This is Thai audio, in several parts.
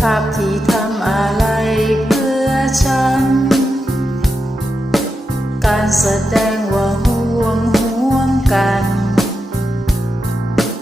ภาพที่ทำอะไรเพื่อฉัน การแสดงว่าห่วงห่วงกัน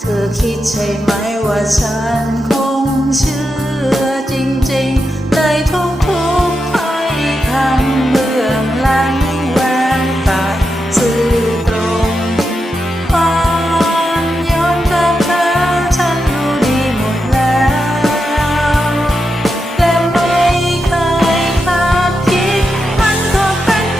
เธอคิดใช่ไหมว่าฉัน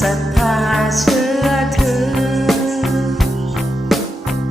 ศรัธาเชื่อถือ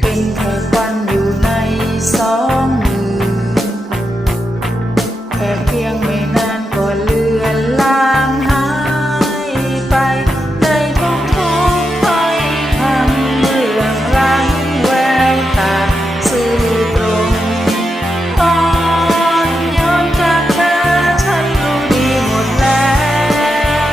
เป็นแค่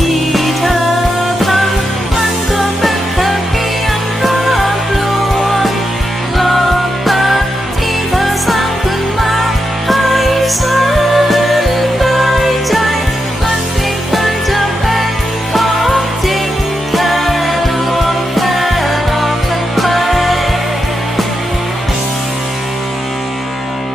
see.